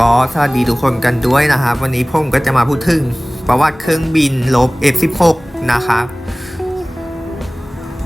ก็สวัสดีทุกคนกันด้วยนะครับ วันนี้ผมก็จะมาพูดถึงประวัติเครื่องบินลบ F16 นะครับ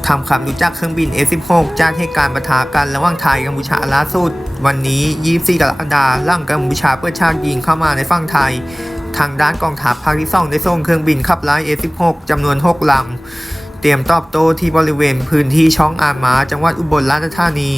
ทำความรู้จักเครื่องบิน F16 จากเหตุการณ์ปะทะกันระหว่างไทยกัมพูชาล่าสุด วันนี้ 24กรกฎาคมหล่างกัมพูชาเปิดฉากยิงเข้ามาในฝั่งไทย ทางด้านกองทัพภาคที่2ได้ส่งเครื่องบินขับไล่ F16 จำนวน 6ลำเตรียมตอบโต้ที่บริเวณพื้นที่ช่องอามาจังหวัดอุบลราชธานี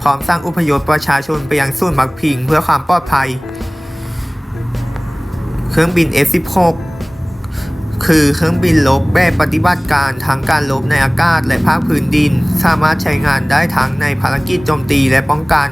พร้อมสร้างอุปยศประชาชนไปยังศูนย์พักพิงเพื่อความปลอดภัย เครื่องบิน F-16 คือเครื่องบินลบแบบปฏิบัติการทั้งการลบในอากาศและภาคพื้นดิน สามารถใช้งานได้ทั้งในภารกิจโจมตีและป้องกัน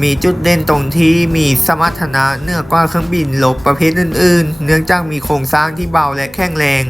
มีจุดเด่นตรงที่มีสมรรถนะเหนือกว่าเครื่องบินลบประเภทอื่น ๆ เนื่องจากมีโครงสร้างที่เบาและแข็งแรง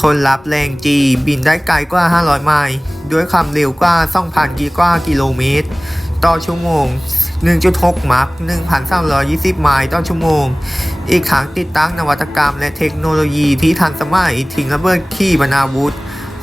ทนรับแรงจีบินได้ไกลกว่า 500 ไมล์ด้วยความเร็วกว่า 2,000กิกว่ากิโลเมตร ต่อชั่วโมง 1.6 มัก1,320 ไมล์ต่อชั่วโมง อีกทั้งติดตั้งนวัตกรรมและเทคโนโลยีที่ทันสมัยทิ้งระเบิดขีปนาวุธ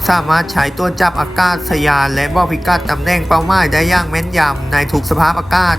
สามารถใช้ตัวจับอากาศยานและบอพิกัดตำแหน่งเป้าหมายได้อย่างแม่นยำในทุกสภาพอากาศ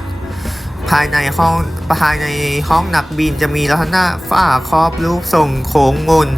ภายในห้องภายในห้องนักบินจะมีลักษณะฝ้าครอบรูปทรงโค้งมน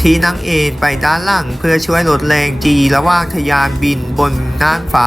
ที่นั่งเอนไปด้านหลังเพื่อช่วยลดแรงจีระหว่างทยานบินบนน่านฟ้า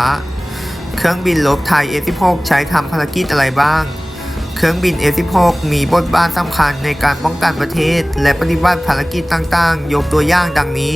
เครื่องบินลบไทย F16 ใช้ทำภารกิจอะไรบ้าง เครื่องบิน F16 มีบทบาทสำคัญในการป้องกันประเทศ และปฏิบัติภารกิจต่างๆ ยกตัวอย่างดังนี้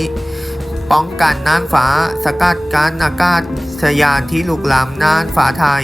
ป้องกันน่านฟ้า สกัดการอากาศยานที่ลุกล้ำน่านฟ้าไทย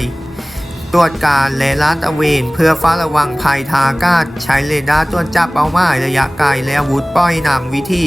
ตรวจการและลาดตระเวนเพื่อเฝ้าระวังภัยทางอากาศ ใช้เรดาร์ตรวจจับเป้าหมายระยะไกลและอาวุธป้อยนำวิธี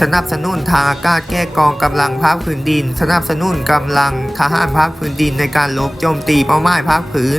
สนับสนุนทางอากาศแก้กองกำลังภาคพื้นดิน สนับสนุนกำลังทหารภาคพื้นดินในการลบโจมตีเป้าหมายภาคพื้น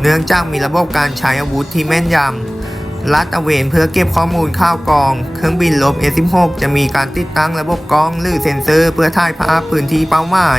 เนื่องจากมีระบบการใช้อาวุธที่แม่นยำลัดตระเวนเพื่อเก็บข้อมูลข่าวกอง เครื่องบินลบ F16 จะมีการติดตั้งระบบกล้องหรือเซ็นเซอร์ เพื่อถ่ายภาพพื้นที่เป้าหมาย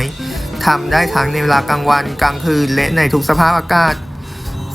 ทำได้ทั้งในเวลากลางวันกลางคืนและในทุกสภาพอากาศ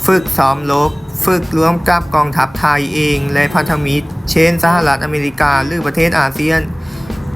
ฝึกซ้อมรบฝึกร่วมกับกองทัพไทยเอง และพันธมิตร เช่นสหรัฐอเมริกาหรือประเทศอาเซียน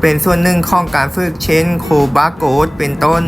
เป็นส่วนหนึ่งของการฝึกเช่นโคบาโกดเป็นต้น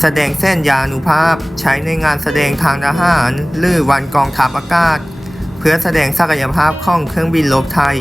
แสดงเส้นยานุภาพใช้ในงานแสดงทางทหาร หรือวันกองทัพอากาศ เพื่อแสดงศักยภาพของเครื่องบินรบไทย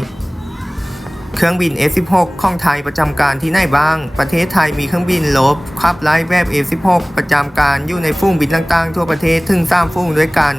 เครื่องบิน F16 ของไทยประจำการที่ไหนบ้าง ประเทศไทยมีเครื่องบินลบขับไล่แบบ F16 ประจำการอยู่ในฝูงบินต่างๆ ทั่วประเทศถึง3ฝูงด้วยกัน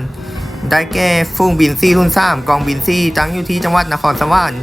ได้แก่ฝูงบิน4รุ่น3กองบิน4ตั้งอยู่ที่จังหวัดนครสวรรค์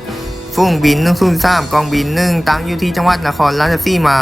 ฝูงบิน103กองบิน1ตั้งอยู่ที่จังหวัดนครราชสีมา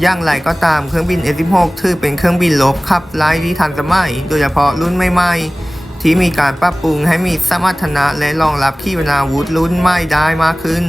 อย่างไรก็ตามเครื่องบิน F16 ถือเป็นเครื่องบินลบขับไล่ที่ทันสมัย โดยเฉพาะรุ่นใหม่ๆ ที่มีการปรับปรุงให้มีสมรรถนะและรองรับขีปนาวุธรุ่นใหม่ได้มากขึ้น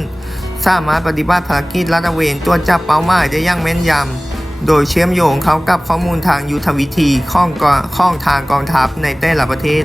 สามารถปฏิบัติภารกิจลาดตระเวนตรวจจับเป้าหมายได้อย่างแม่นยำ โดยเชื่อมโยงเขากับข้อมูลทางยุทธวิธีข้องกข้องทางกองทัพในแต่ละประเทศ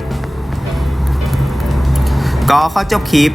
ก็ข้าจบคลิป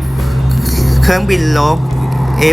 เครื่องบินลบ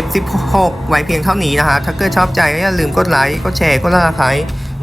F16 ไว้เพียงเท่านี้นะฮะ ถ้าเกิดชอบใจก็อย่าลืมกดไลค์ กดแชร์ กดติดตาม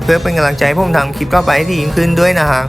เพื่อเป็นกำลังใจให้ผมทำคลิปต่อไปให้ดียิ่งขึ้นด้วยนะฮะ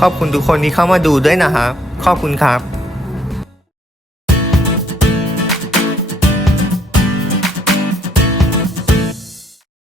ขอบคุณทุกคนที่เข้ามาดูด้วยนะฮะ ขอบคุณครับ